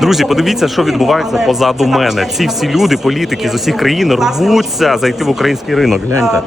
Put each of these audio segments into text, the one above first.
Друзі, подивіться, що відбувається позаду мене. Ці всі люди, політики з усіх країн рвуться зайти в український ринок. Гляньте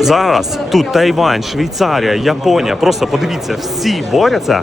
зараз тут Тайвань, Швейцарія, Японія. Просто подивіться, всі борються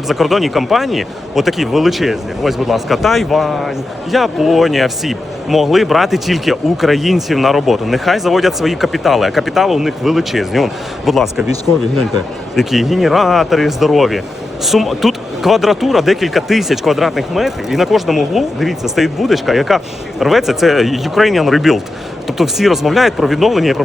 щоб закордонні компанії, отакі величезні, ось, будь ласка, Тайвань, Японія, всі могли брати тільки українців на роботу. Нехай заводять свої капітали, а капітали у них величезні. Он, будь ласка, військові, гляньте, які генератори здорові. Сум... Тут квадратура декілька тисяч квадратних метрів, і на кожному углу, дивіться, стоїть будочка, яка рветься. Це Ukrainian Rebuild. Тобто всі розмовляють про відновлення і про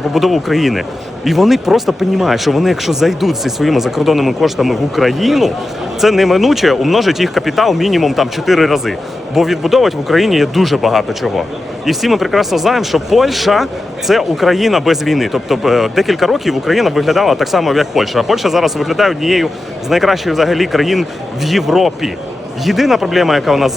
побудову України. І вони просто розуміють, що вони, якщо зайдуть зі своїми закордонними коштами в Україну, це неминуче умножить їх капітал мінімум там 4 рази. Бо відбудовувати в Україні є дуже багато чого. І всі ми прекрасно знаємо, що Польща це Україна без війни. Тобто е, декілька років Україна виглядала так само, як Польща. А Польща зараз виглядає однією з найкращих взагалі країн в Європі. Єдина проблема, яка у нас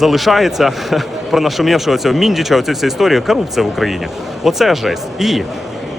залишається про нашумівшого цього міндіча, оцю всю історію, корупція в Україні. Оце жесть. І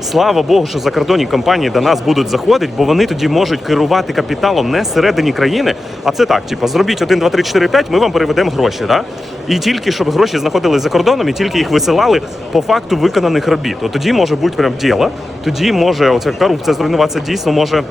слава Богу, що закордонні компанії до нас будуть заходити, бо вони тоді можуть керувати капіталом не всередині країни, а це так: типу, зробіть 1, 2, 3, 4, 5, ми вам переведемо гроші. Да? І тільки щоб гроші знаходились за кордоном, і тільки їх висилали по факту виконаних робіт. От тоді може бути прям діло, тоді може оця корупція зруйнуватися дійсно може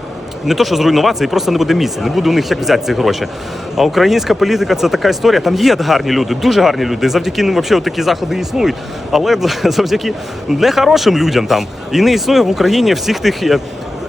не то, що зруйнуватися, і просто не буде місця, не буде у них як взяти ці гроші. А українська політика це така історія. Там є гарні люди, дуже гарні люди. Завдяки ним взагалі такі заходи існують. Але завдяки нехорошим людям там і не існує в Україні всіх тих.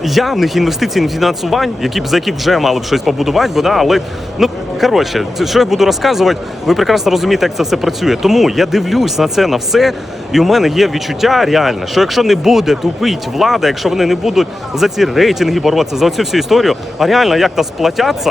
Явних інвестиційних фінансувань, які б за які вже мали б щось побудувати, бо да, але ну коротше, що я буду розказувати, ви прекрасно розумієте, як це все працює. Тому я дивлюсь на це на все, і у мене є відчуття реальне, що якщо не буде тупить влада, якщо вони не будуть за ці рейтинги боротися, за оцю всю історію, а реально як то сплатяться.